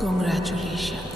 Congratulations.